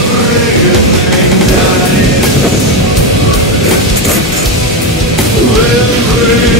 Everything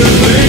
salement